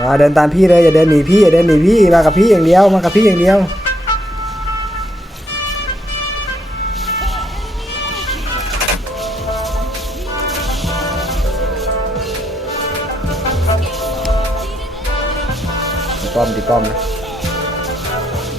มาเดินตามพี่เลยอย่าเดินหนีพี่อย่าเดินหนีพี่มากับพี่อย่างเดียวมากับพี่อย่างเดียวตีป้อมตีป้อมนะ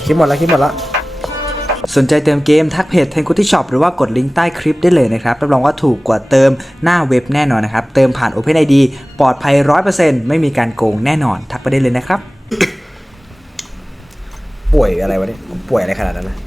คลิปหมดแล้วคลิปหมดแล้ว สนใจเติมเกมทักเพจ t e n k u t i Shop หรือว่ากดลิงก์ใต้คลิปได้เลยนะครับรับรองว่าถูกกว่าเติมหน้าเว็บแน่นอนนะครับ เติมผ่าน OpenID ปลอดภัย 100%ไม่มีการโกงแน่นอนทักไปได้เลยนะครับ ป่วยอะไรวะเนี่ยป่วยอะไรขนาดนั้นนะ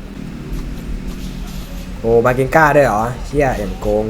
โอ้มาเกงก้าด้วยเหรอเชี่ยอย่างโกง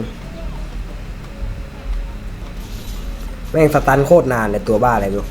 แม่งสตันโคตรนานเลยตัวบ้าอะไรไม่รู้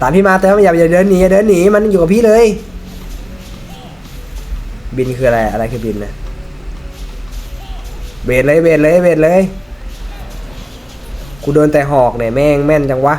ตามพี่มาแต่ว่าอย่าอย่าเดินหนีอย่าเดินหนีมันอยู่กับพี่เลย บินคืออะไรอะไรคือบินนะเบรดเลยเบรดเลยเบรดเลยกูโดนแต่หอกเนี่ยแม่งแม่นจังวะ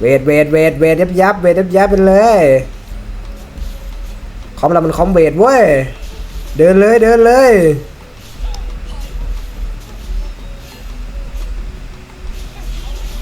เวทเวทเวทเวทยับยับเวทยับยับไปเลยคอมเรามันคอมเวทเว้ยเดินเลยเดินเลย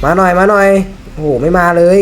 มาหน่อยมาหน่อยโอ้โหไม่มาเลย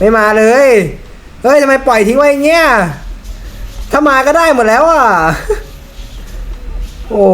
ไม่มาเลย เฮ้ยทำไมปล่อยทิ้งไว้เงี้ย ถ้ามาก็ได้หมดแล้วอะ โอ้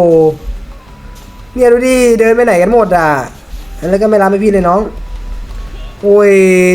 เนี่ยดูดิ เดินไปไหนกันหมดอะ แล้วก็ไม่รับให้พี่เลยน้อง โอ้ย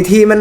ทีมมัน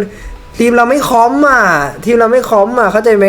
ทีมเราไม่คอมอะ ทีมเราไม่คอมอะ เข้าใจไหม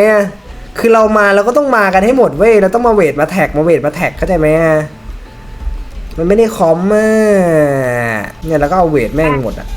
คือเรามาเราก็ต้องมากันให้หมดเว้ย เราต้องมาเวทมาแท็กมาเวทมาแท็กเข้าใจไหมมันไม่ได้คอมอะเนี่ยเราก็เอาเวทแม่งหมดอะ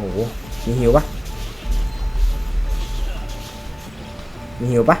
โอ้โหมีหิวปะมีหิวปะ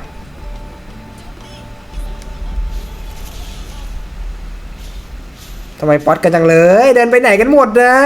ทำไมป๊อตกันจังเลย เดินไปไหนกันหมดนะ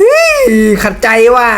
ฮ้ยขัดใจว่ะ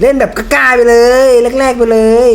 เล่นแบบกล้าไปเลย แรกๆไปเลย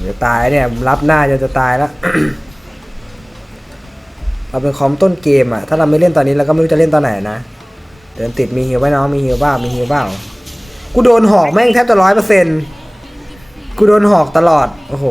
เดี๋ยวตายเนี่ย รับหน้าจนจะตายแล้ว เราเป็นคอมต้นเกมอะถ้าเราไม่เล่นตอนนี้เราก็ไม่รู้จะเล่นตอนไหนนะ เดินติดมีฮิวไว้น้องมีฮิวบ้ามีฮิวบ้ากูโดนหอกแม่งแทบจะร้อยเปอร์เซ็นต์กูโดนหอกตลอด โอ้โห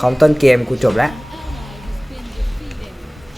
คอมต้นเกมกูจบแล้ว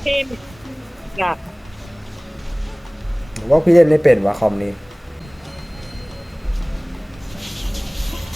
เทมอยากผมว่าพี่เล่นไม่เป็นว่ะคอมนี้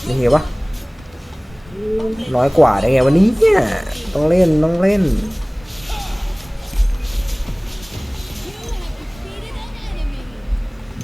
มีฮิวปะน้อยกว่าได้ไงวันนี้เนี่ยต้องเล่นต้องเล่น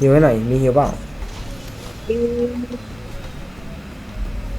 ฮิวให้หน่อย มีฮิวเปล่า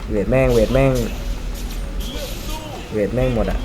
เวทแม่ง เวทแม่ง เวทแม่งหมดอะ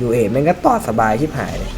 ยูเอแม่งก็ตอดสบายชิบหายเลย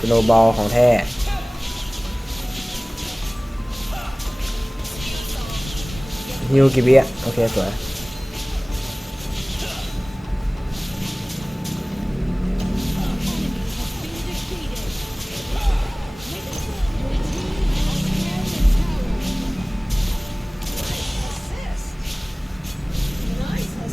สโนบอลของแท้ฮิวกี่วิอะโอเค สวย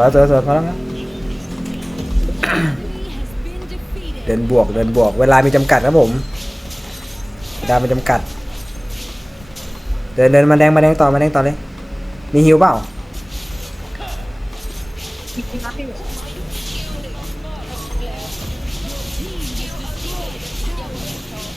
วยสวยสวยพอแล้วนะเดินบวกเดินบวก เวลามีจำกัดครับผมเวลามีจำกัด เดินเดินมาแดงมาแดงต่อมาแดงต่อเลย มีฮิวเปล่า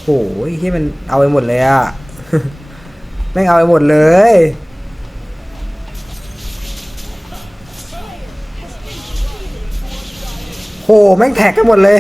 โอ้ยที่มันเอาไปหมดเลยอะแม่งเอาไปหมดเลย หแม่งแท็กกันหมดเลย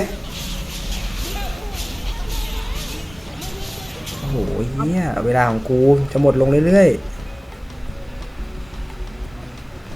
โอ้โหเฮียเวลาของกูจะหมดลงเรื่อยๆ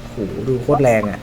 โหดูโคตรแรงอะ่ะ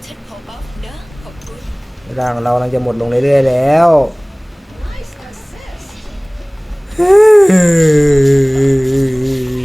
เวลาของเรากำลังจะหมดลงเรื่อยๆแล้ว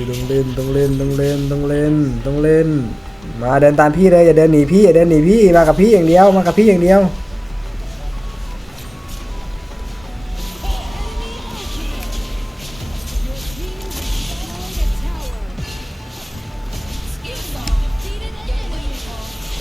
ต้องเล่นต้องเล่นต้องเล่นต้องเล่นต้องเล่น มาเดินตามพี่เลยอย่าเดินหนีพี่อย่าเดินหนีพี่มากับพี่อย่างเดียวมากับพี่อย่างเดียว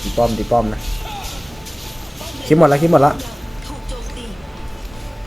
ตีป้อมตีป้อมนะคลิปหมดแล้วคลิปหมดแล้ว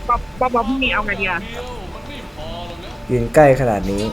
ป๊อปป๊อปป๊อปมีเอาไงดีอะยืนใกล้ขนาดนี้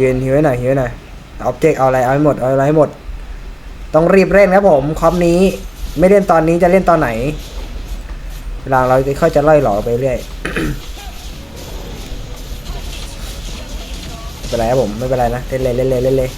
ยืนหิวไว้หน่อยหิวไว้หน่อยออบเจกต์เอาอะไรเอาให้หมดเอาอะไรให้หมด ต้องรีบเล่นครับผมคอมนี้ ไม่เล่นตอนนี้จะเล่นตอนไหนเวลาเราจะค่อยจะไล่หลอไปเรื่อยไม่เป็นไรครับผมไม่เป็นไรนะเล่นเลยเล่นเลยเล่นเลย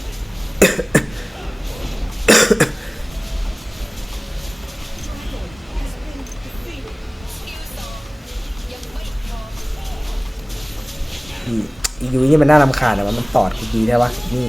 ยูนี่มันน่ารำคาญอะมันตอดกูดีได้ปะนี่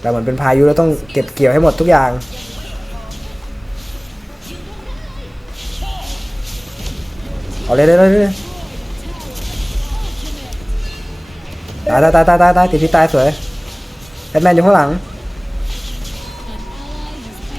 เราเหมือนเป็นพายุเราต้องเก็บเกี่ยวให้หมดทุกอย่างเอาเลยเลยเลยตายตายตายตายตายตายติดที่ตายสวยแบทแมนอยู่ข้างหลัง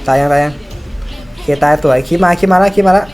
ตายยังตายยังโอเคตายสวยคลิปมาคลิปมาแล้วคลิปมาแล้ว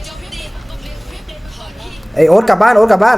ไอโอ๊ตกลับบ้านโอ๊ตกลับบ้าน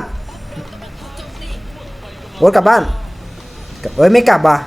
โอ๊ตกลับบ้านเอ้ยไม่กลับว่ะ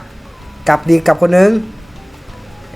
กลับดีกลับคนนึง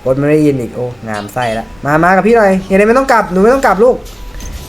โอ๊ตมันไม่ได้ยินอีกโอ้งามไส้ละมามากับพี่หน่อยเฮียไม่ต้องกลับหนูไม่ต้องกลับลูก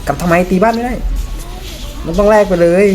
กลับทำไมตีบ้านไม่ได้ มันต้องแลกไปเลย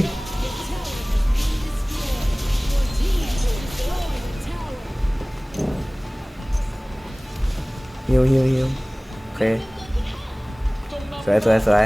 ฮิวฮิวฮิวโอเคสวยสวยสวย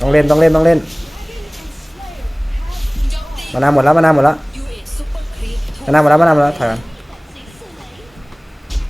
ต้องเล่นต้องเล่นต้องเล่น มานาหมดแล้วมานาหมดแล้วมานาหมดแล้วมานาหมดแล้วถอยก่อน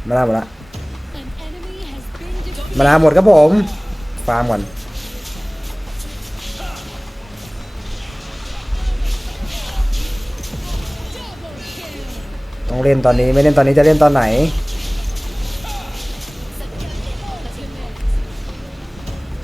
มานาหมดแล้วมานาหมดครับผมฟาร์มก่อนต้องเล่นตอนนี้ไม่เล่นตอนนี้จะเล่นตอนไหน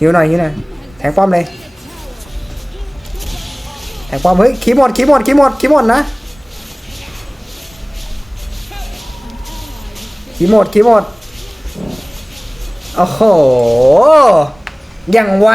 หิวหน่อยหิวหน่อย แทงป้อมเลย แทงป้อมเฮ้ยขีหมดขีหมดขีหมดขีหมดนะขีหมดขีหมดโอ้โหอย่างไว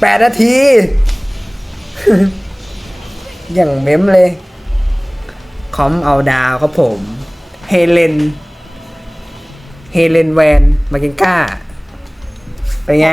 แปดนาที อย่างเม้มเลย คอมเอาดาวครับผม เฮเลน เฮเลนแวน มาเกนก้า เป็นไง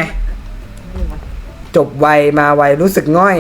จบไวมาไวรู้สึกง่อย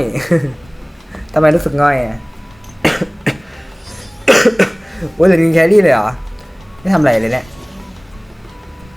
ทำไมรู้สึกง่อยอะโอ้ยเหลือนินแครี่เลยเหรอ ไม่ทำอะไรเลยเนี่ย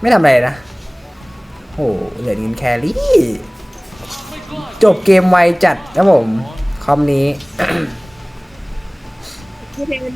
ไม่ทำอะไรนะ โอ้โหเหลือนินแครี่ จบเกมไวจัดนะผม คอมนี้พี่เทน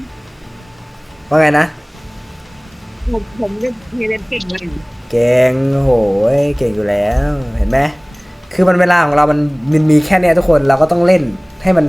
ว่าไงนะ ผมผมเล่นพี่เล่นเก่งเลยเก่งโอ้โหเก่งอยู่แล้ว เห็นไหม คือมันเวลาของเรามันมันมีแค่เนี้ยทุกคนเราก็ต้องเล่นให้มัน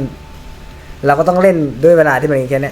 เราก็ต้องเล่นด้วยเวลาที่มันมีแค่เนี้ย